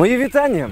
Мої вітання!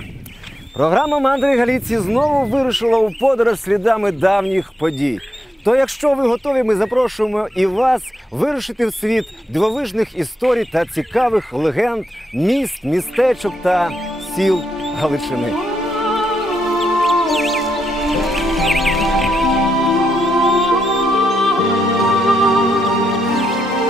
Програма Мандри Галіці знову вирушила у подорож слідами давніх подій. То якщо ви готові, ми запрошуємо і вас вирушити в світ дивовижних історій та цікавих легенд, міст, містечок та сіл Галичини.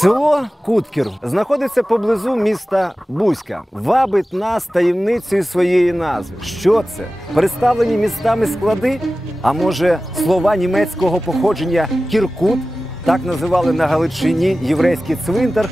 Село Куткір знаходиться поблизу міста Бузька. Вабить нас таємницею своєї назви. Що це? Представлені містами склади? А може, слова німецького походження Кіркут? Так називали на Галичині єврейський цвинтар.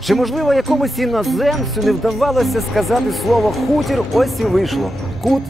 Чи можливо якомусь іноземцю не вдавалося сказати слово хутір? Ось і вийшло. Кут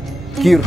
кір.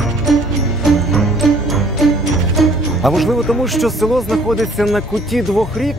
А можливо, тому що село знаходиться на куті двох рік?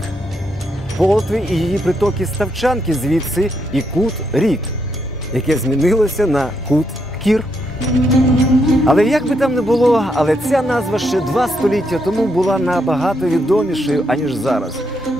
Полтви і її притоки Ставчанки, звідси і кут рік, яке змінилося на кут кір. Але як би там не було, але ця назва ще два століття тому була набагато відомішою, аніж зараз.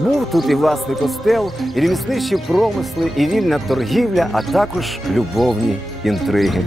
Був тут і власний костел, і ремісничі промисли, і вільна торгівля, а також любовні інтриги.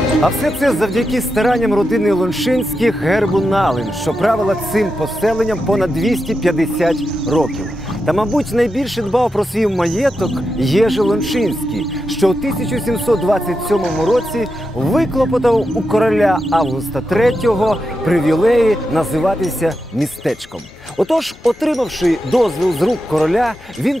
А все це завдяки старанням родини Лоншинських гербу Налин, що правила цим поселенням понад 250 років. Та, мабуть, найбільше дбав про свій маєток Єжи Лоншинський, що у 1727 році виклопотав у короля Августа III привілеї називатися містечком. Отож, отримавши дозвіл з рук короля, він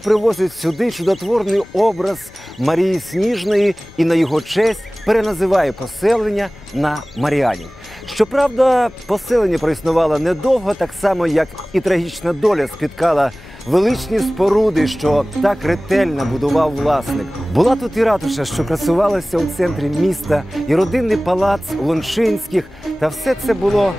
привозить сюди чудотворний образ Марії Сніжної і на його честь переназиває поселення на Маріанів. Щоправда, поселення проіснувало недовго, так само як і трагічна доля спіткала величні споруди, що так ретельно будував власник. Була тут і ратуша, що красувалася у центрі міста, і родинний палац Лоншинських, та все це було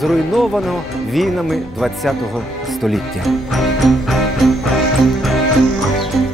зруйновано війнами ХХ століття.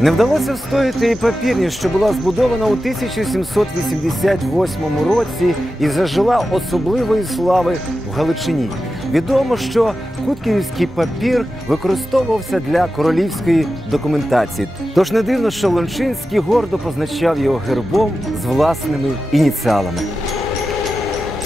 Не вдалося встояти і папірні, що була збудована у 1788 році і зажила особливої слави в Галичині. Відомо, що Кутківський папір використовувався для королівської документації. Тож не дивно, що Лончинський гордо позначав його гербом з власними ініціалами.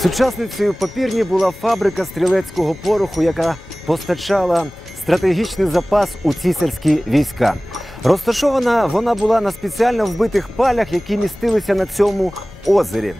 Сучасницею папірні була фабрика стрілецького пороху, яка постачала стратегічний запас у цісарські війська. Розташована вона була на спеціально вбитих палях, які містилися на цьому озері.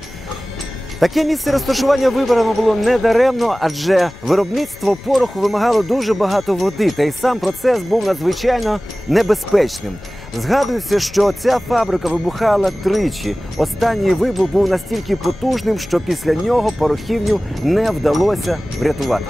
Таке місце розташування вибрано було недаремно, адже виробництво пороху вимагало дуже багато води, та й сам процес був надзвичайно небезпечним. Згадується, що ця фабрика вибухала тричі. Останній вибух був настільки потужним, що після нього порохівню не вдалося врятувати.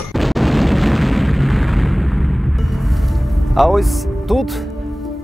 А ось тут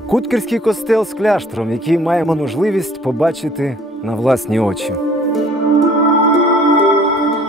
Куткерський костел з кляштром, який маємо можливість побачити на власні очі.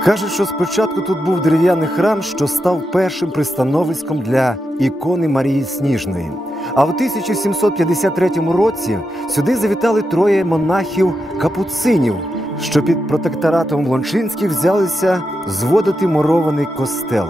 Кажуть, що спочатку тут був дерев'яний храм, що став першим пристановиськом для ікони Марії Сніжної. А в 1753 році сюди завітали троє монахів капуцинів, що під протекторатом Лончинських взялися зводити мурований костел.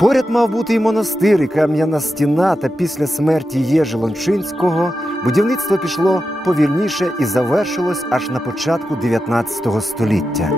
Поряд мав бути і монастир, і кам'яна стіна, та після смерті Єжи Лончинського будівництво пішло повільніше і завершилось аж на початку 19 століття.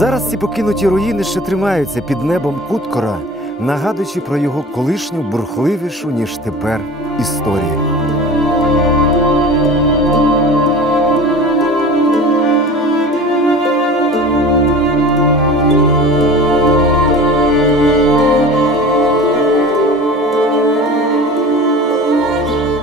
Зараз ці покинуті руїни ще тримаються під небом Куткора, нагадуючи про його колишню бурхливішу, ніж тепер, історію.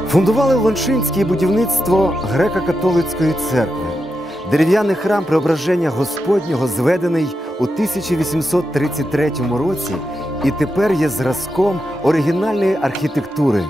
Фундували Лончинське будівництво греко-католицької церкви. Дерев'яний храм Преображення Господнього зведений у 1833 році і тепер є зразком оригінальної архітектури.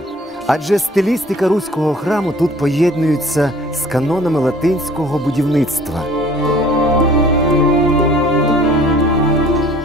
Адже стилістика руського храму тут поєднується з канонами латинського будівництва.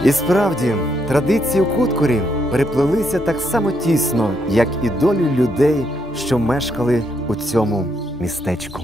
І справді традиції у Куткурі переплелися так само тісно, як і долі людей що мешкали у цьому містечку.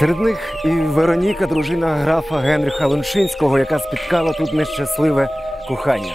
Серед них і Вероніка, дружина графа Генриха Лоншинського, яка спіткала тут нещасливе кохання.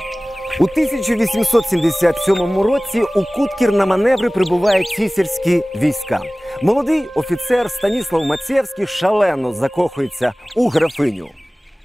У 1877 році у Куткір на маневри прибувають цісарські війська. Молодий офіцер Станіслав Мацєвський шалено закохується у графиню.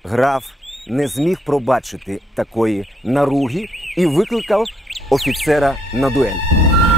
Граф не зміг пробачити такої наруги і викликав офіцера на дуель.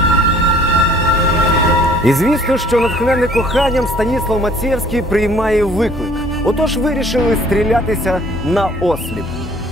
І звісно, що натхнений коханням Станіслав Мацієвський приймає виклик. Отож вирішили стрілятися на осліп.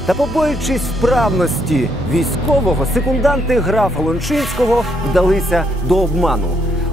Та побоюючись вправності військового, секунданти графа Лончинського вдалися до обману.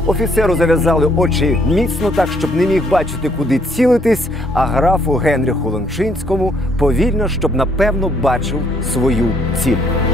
Офіцеру зав'язали очі міцно так, щоб не міг бачити, куди цілитись, а графу Генріху Лончинському повільно, щоб напевно бачив свою ціль.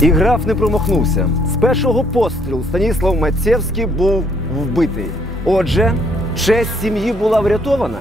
І граф не промахнувся. З першого пострілу Станіслав Мацєвський був вбитий. Отже, честь сім'ї була врятована.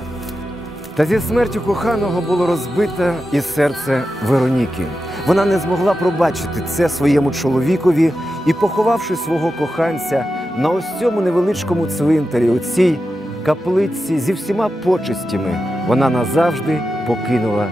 Та зі смертю коханого було розбите і серце Вероніки. Вона не змогла пробачити це своєму чоловікові і, поховавши свого коханця на ось цьому невеличкому цвинтарі, у цій каплиці зі всіма почестями, вона назавжди покинула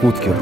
Куткір.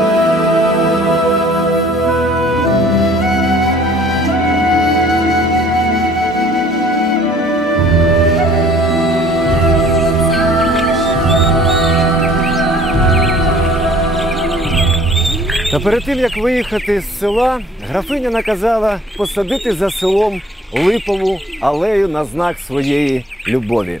Та перед тим як виїхати з села, графиня наказала посадити за селом липову алею на знак своєї любові.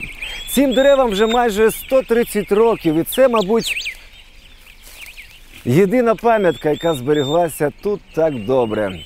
Цим деревам вже майже 130 років, і це, мабуть, єдина пам'ятка, яка зберіглася тут так добре.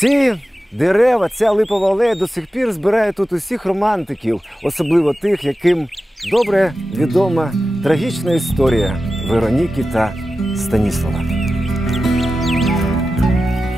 Ці дерева, ця липова алея до сих пір збирає тут усіх романтиків, особливо тих, яким добре відома трагічна історія Вероніки та Станіслава.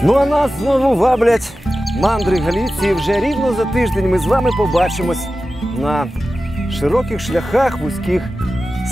Ну а нас знову ваблять мандри Галіції. Вже рівно за тиждень ми з вами побачимось на широких шляхах, вузьких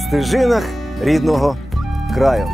стежинах рідного краю.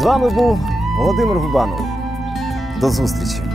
З вами був Володимир Губанов. До зустрічі!